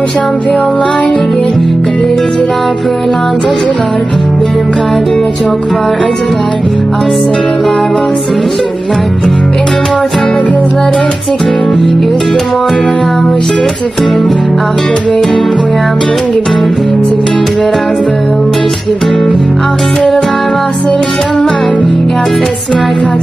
tam şampiyonlar ligi. Galericiler pırlantacılar. Benim kalbime çok var acılar. Az sarılar bastırışırlar Benim ortamda kızlar hep tekin Yüzde morla yanmıştı tipim Ah bebeğim uyandığın gibi. Tipim biraz dağılmış gibi. Ah sarılar vah sarışınlar. Yat esmer kalk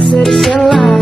sarışınlar.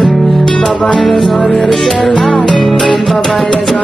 Babayla zor yarışırlar. Babayla zor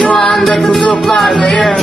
Şu anda kutuplardayım.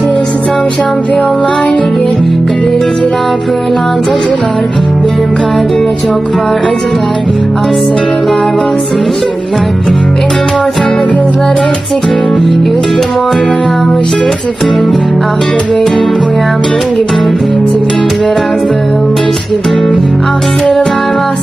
Şurası tam şampiyonlar ligi. Galericiler pırlantacılar. Benim kalbime çok var acılar. Az sarılar bastırışırlar Benim ortamda kızlar hep tekin Yüzde morla yanmıştı tipim. Ah bebeğim uyandığın gibi. Tipim biraz dağılmış gibi. Ah sarılar vah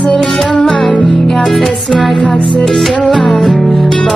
Yat esmer kalk sarışınlar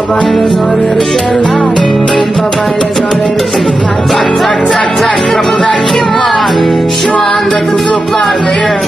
Babayla zor yarışırlar. Babayla zor yarışırlar. Tak tak tak tak. Kapıda kim var? Şu anda kutuplardayım.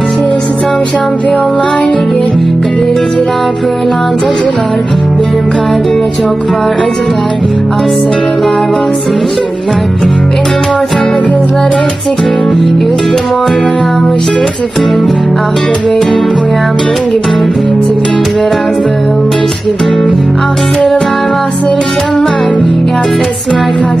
Şurası tam şampiyonlar ligi. Galericiler pırlantacılar. Benim kalbime çok var acılar. Az sarılar bastırışırlar Benim ortamda kızlar hep tekin. Yüzde morla yanmıştı tipim. Ah bebeğim uyandığın gibi. Tipim biraz dağılmış gibi Ah sarılar vah sarışınlar Yat esmer kalk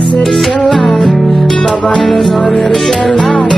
sarışınlar Babayla zor yarışırlar.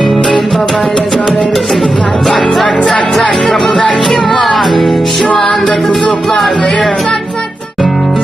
Babayla zor yarışırlar. Tak tak tak tak. Kapıda kim var? Şu anda kutuplardayım.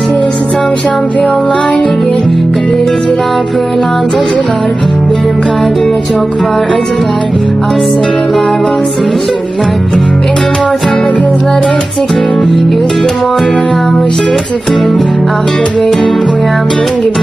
Şurası tam şampiyonlar ligi. Galericiler pırlantacılar. Benim kalbime çok var acılar. Az sarılar bastırışırlar Benim ortamda kızlar hep tekin Yüzde morla yanmıştı tipim Ah bebeğim uyandığın gibi.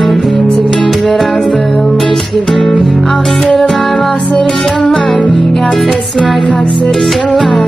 Tipim biraz dağılmış gibi. Ah sarılar vah sarışınlar. Yat esmer kalk sarışınlar.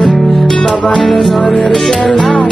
Babayla zor yarışırlar.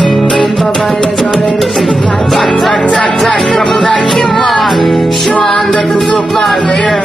Babayla zor yarışırlar. Tak tak tak tak. Kapıda kim var? Şu anda kutuplardayım.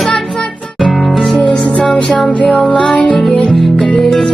Şurası tam şampiyonlar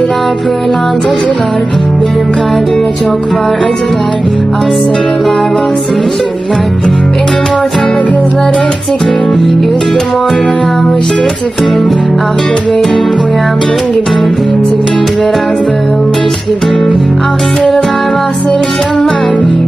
Galericiler pırlantacılar Benim kalbime çok var acılar. Az sarılar bastırışırlar Benim ortamda kızlar hep tekin Yüzde morla yanmıştı tipim. Ah bebeğim uyandığın gibi. Tipim biraz dağılmış gibi. Ah sarılar vah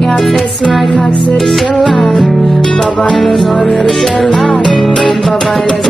Yat esmer kalk sarışınlar. Babayla zor yarışırlar. Babayla zor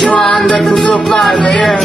Şu anda kutuplardayım.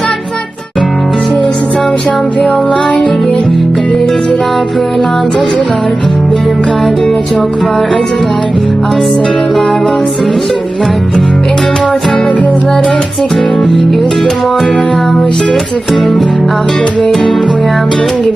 Şurası tam şampiyonlar ligi. Galericiler pırlantacılar. Benim kalbime çok var acılar. Az sarılar bastırışırlar Benim ortamda kızlar hep tekin Yüzde morla yanmıştı tipim. Ah bebeğim uyandığın gibi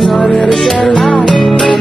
Babayla zor yarışırlar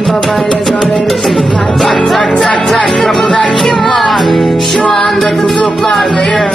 Babayla zor yarışırlar Tak tak tak tak. Kapıda kim var? Şu anda kutuplardayım.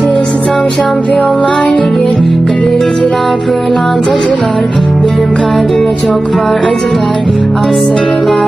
Şurası tam şampiyonlar ligi. Galericiler pırlantacılar. Benim kalbime çok var acılar. Az sarılar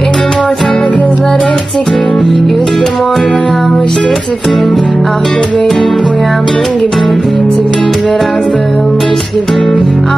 Benim ortamda kızlar hep tekin Yüzde morla yanmıştı tipim Ah bebeğim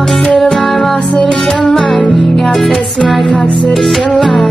Ah sarılar vah sarışınlar Yat esmer kalk sarışınlar.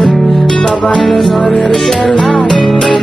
Babayla zor yarışırlar.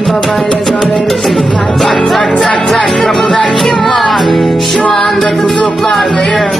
Babayla zor yarışırlar. Tak tak tak tak. Kapıda kim var? Şu anda kutuplardayım.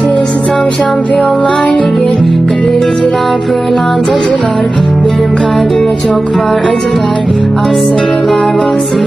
Şurası tam şampiyonlar ligi. Galericiler pırlantacılar. Benim kalbime çok var acılar. Az sarılar bastırışırlar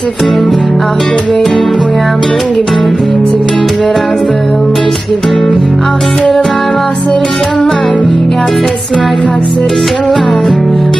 tipim Ah bebeğim uyandığın gibi. Tipim biraz dağılmış gibi. Ah sarılar vah sarışınlar Yat esmer kalk sarışınlar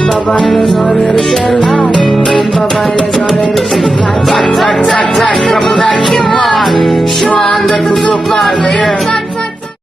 Babayla zor yarışırlar